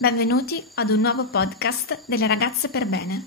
Benvenuti ad un nuovo podcast delle ragazze per bene.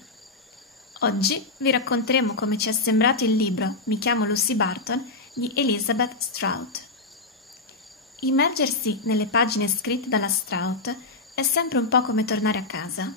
Oggi vi racconteremo come ci è sembrato il libro Mi chiamo Lucy Barton di Elizabeth Strout. Immergersi nelle pagine scritte dalla Strout è sempre un po' come tornare a casa.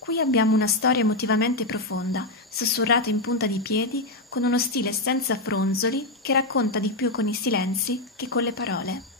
Qui abbiamo una storia emotivamente profonda, sussurrata in punta di piedi, con uno stile senza fronzoli che racconta di più con i silenzi che con le parole.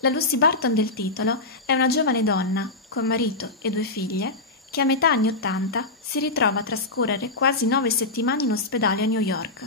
La Lucy Barton del titolo è una giovane donna, con marito e due figlie, che a metà anni Ottanta si ritrova a trascorrere quasi nove settimane in ospedale a New York.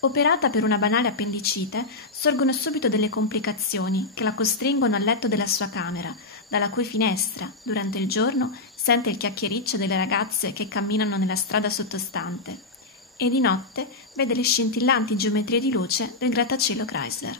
Operata per una banale appendicite, sorgono subito delle complicazioni che la costringono al letto della sua camera, dalla cui finestra, durante il giorno, sente il chiacchiericcio delle ragazze che camminano nella strada sottostante e di notte vede le scintillanti geometrie di luce del grattacielo Chrysler.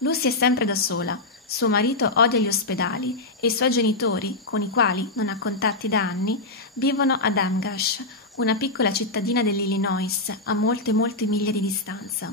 Lucy è sempre da sola. Suo marito odia gli ospedali e i suoi genitori, con i quali non ha contatti da anni, vivono ad Amgash, una piccola cittadina dell'Illinois a molte molte miglia di distanza.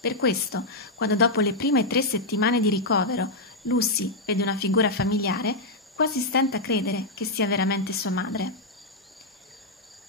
Per questo, quando dopo le prime tre settimane di ricovero Lucy vede una figura familiare, quasi stenta a credere che sia veramente sua madre.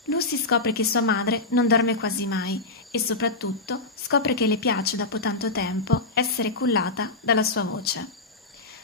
Lucy scopre che sua madre non dorme quasi mai e soprattutto scopre che le piace dopo tanto tempo essere cullata dalla sua voce.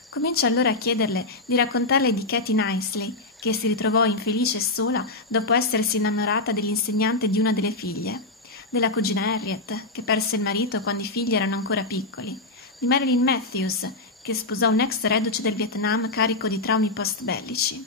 Comincia allora a chiederle di raccontarle di Katie Nicely, che si ritrovò infelice e sola dopo essersi innamorata dell'insegnante di una delle figlie, della cugina Harriet, che perse il marito quando i figli erano ancora piccoli, di Marilyn Matthews, che sposò un ex reduce del Vietnam carico di traumi post-bellici.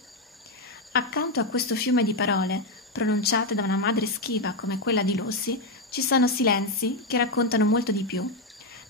Accanto a questo fiume di parole, pronunciate da una madre schiva come quella di Lucy, ci sono silenzi che raccontano molto di più,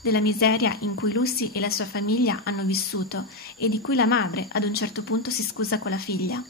della miseria in cui Lucy e la sua famiglia hanno vissuto e di cui la madre ad un certo punto si scusa con la figlia,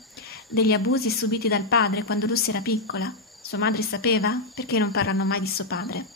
degli abusi subiti dal padre quando Lucy era piccola. Sua madre sapeva? Perché non parlano mai di suo padre?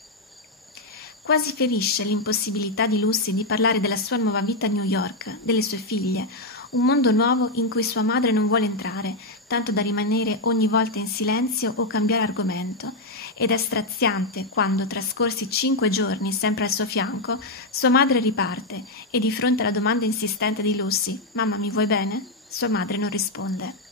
Quasi ferisce l'impossibilità di Lucy di parlare della sua nuova vita a New York, delle sue figlie, un mondo nuovo in cui sua madre non vuole entrare, tanto da rimanere ogni volta in silenzio o cambiare argomento, ed è straziante quando, trascorsi cinque giorni sempre al suo fianco, sua madre riparte e di fronte alla domanda insistente di Lucy, Mamma mi vuoi bene? Sua madre non risponde.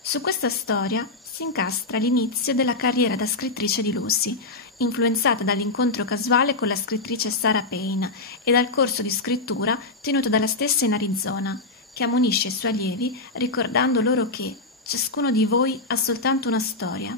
Su questa storia si incastra l'inizio della carriera da scrittrice di Lucy, influenzata dall'incontro casuale con la scrittrice Sarah Payne e dal corso di scrittura tenuto dalla stessa in Arizona, che ammonisce i suoi allievi ricordando loro che ciascuno di voi ha soltanto una storia.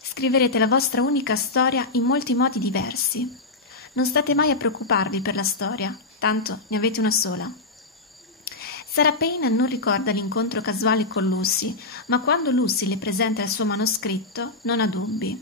Scriverete la vostra unica storia in molti modi diversi. Non state mai a preoccuparvi per la storia, tanto ne avete una sola. Sarah Payne non ricorda l'incontro casuale con Lucy, ma quando Lucy le presenta il suo manoscritto non ha dubbi.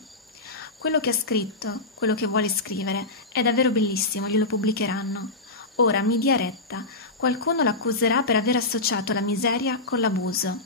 Quello che ha scritto, quello che vuole scrivere, è davvero bellissimo, glielo pubblicheranno. Ora mi dia retta, qualcuno l'accuserà per aver associato la miseria con l'abuso.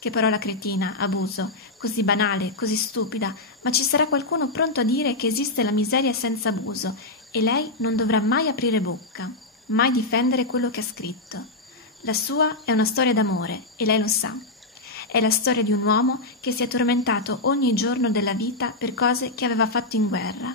Che parola cretina, abuso, così banale, così stupida, ma ci sarà qualcuno pronto a dire che esiste la miseria senza abuso e lei non dovrà mai aprire bocca, mai difendere quello che ha scritto. La sua è una storia d'amore e lei lo sa. È la storia di un uomo che si è tormentato ogni giorno della vita per cose che aveva fatto in guerra.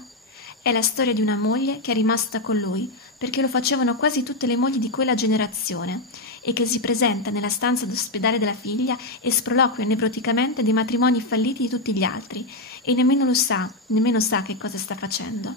È la storia di una moglie che è rimasta con lui, perché lo facevano quasi tutte le mogli di quella generazione, e che si presenta nella stanza d'ospedale della figlia e sproloquia nevroticamente dei matrimoni falliti di tutti gli altri, e nemmeno lo sa, nemmeno sa che cosa sta facendo.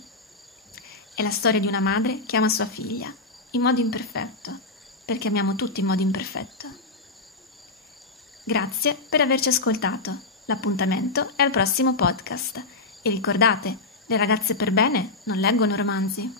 È la storia di una madre che ama sua figlia, in modo imperfetto, perché amiamo tutti in modo imperfetto. Grazie per averci ascoltato. L'appuntamento è al prossimo podcast. E ricordate, le ragazze per bene non leggono romanzi.